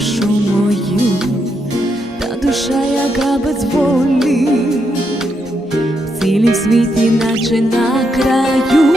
душу мою, та душа, яка без волі, в цілім світі, наче на краю,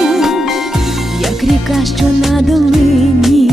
як ріка, що на долині,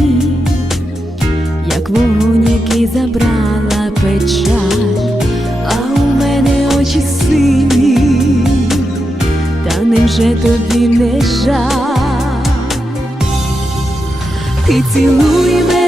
як вогонь, який забрала печаль, а у мене очі сині, та ним же тобі не жаль. Ти цілуй мене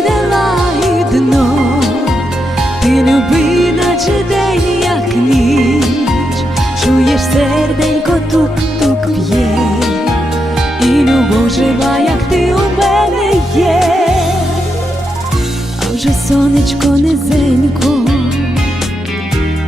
лагідно, ти люби, наче день, як ніч, чуєш серденько тук-тук б'є, і любов жива, як ти у мене є, а вже сонечко низенько,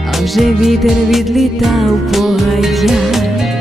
а вже вітер відлітав по гаях,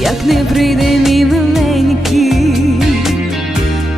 як не прийде мій миленький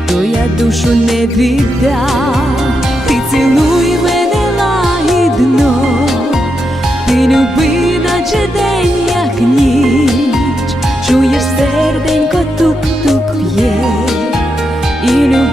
то я душу не віддам,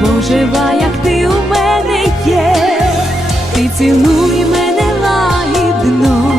і жива, як ти у мене є, ти цілуй мене лагідно,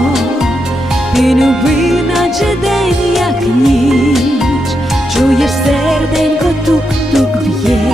ти люби, наче день, як ніч, чуєш серденько тук-тук б'є,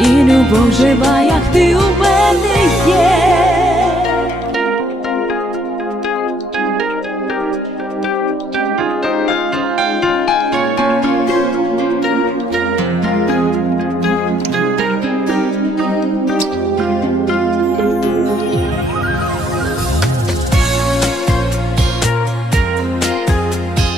і любов жива, як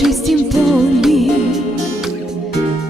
чистім полі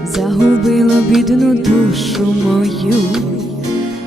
загубило бідну душу мою,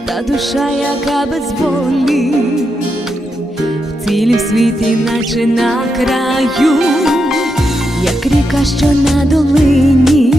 та душа, яка без болі, в цілім світі, наче на краю, як ріка, що на долині,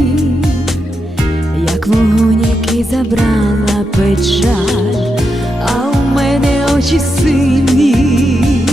як вогонь, який забрала печаль, а у мене очі сині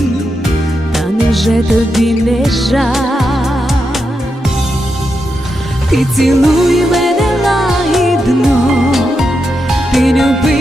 та невже тобі не жаль? Ти цілуй мене лагідно, ти люби,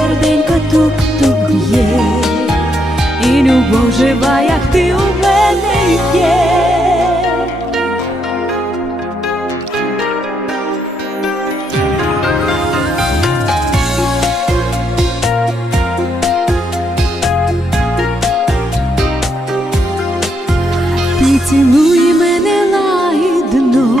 цілуй мене лагідно,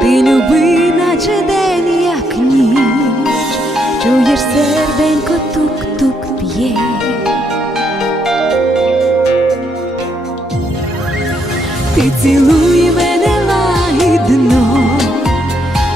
ти люби, наче день, як ніч, чуєш серденько, тук-тук п'є. Ти цілуй мене лагідно,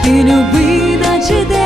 ти люби, наче день.